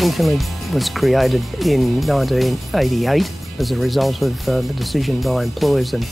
originally was created in 1988 as a result of uh, the decision by employers and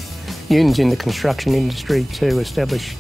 unions in the construction industry to establish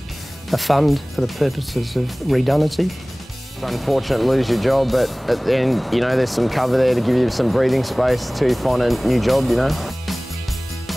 a fund for the purposes of redundancy. It's unfortunate to lose your job, but at the end, you know, there's some cover there to give you some breathing space to find a new job, you know.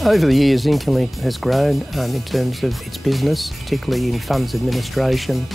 Over the years, Incolink has grown um, in terms of its business, particularly in funds administration,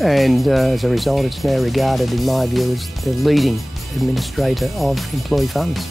and uh, as a result, it's now regarded, in my view, as the leading administrator of employee funds.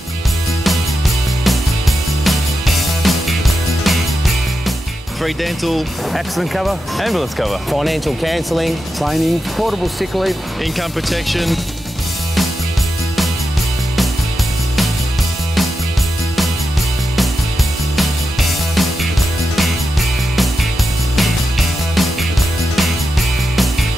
Free dental, accident cover, ambulance cover, financial counselling, training, portable sick leave, income protection.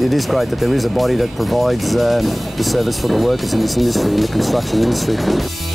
It is great that there is a body that provides um, the service for the workers in this industry, in the construction industry.